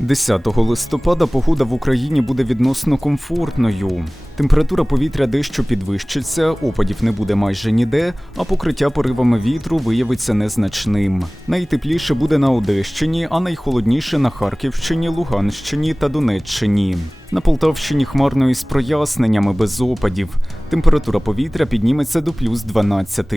10 листопада погода в Україні буде відносно комфортною. Температура повітря дещо підвищиться, опадів не буде майже ніде, а покриття поривами вітру виявиться незначним. Найтепліше буде на Одещині, а найхолодніше на Харківщині, Луганщині та Донеччині. На Полтавщині хмарно із проясненнями без опадів. Температура повітря підніметься до плюс 12.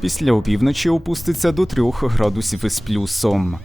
Після опівночі опуститься до 3 градусів із плюсом.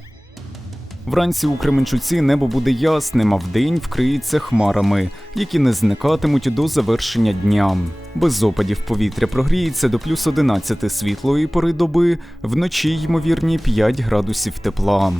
Вранці у Кременчуці небо буде ясним, а вдень вкриється хмарами, які не зникатимуть до завершення дня. Без опадів повітря прогріється до плюс 11 світлої пори доби, вночі ймовірні 5 градусів тепла.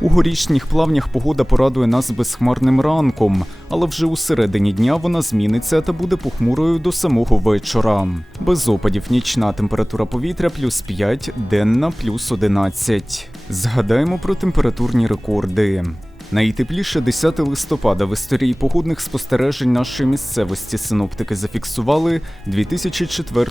У горішніх плавнях погода порадує нас безхмарним ранком, але вже у середині дня вона зміниться та буде похмурою до самого вечора. Без опадів нічна температура повітря плюс 5, денна плюс 11. Згадаємо про температурні рекорди. Найтепліше 10 листопада в історії погодних спостережень нашої місцевості синоптики зафіксували 2004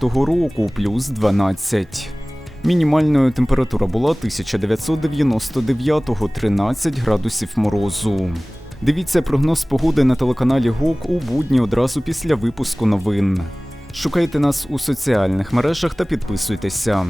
року плюс 12. Мінімальною температура була 1999-го 13 градусів морозу. Дивіться прогноз погоди на телеканалі ГОК у будні одразу після випуску новин. Шукайте нас у соціальних мережах та підписуйтеся.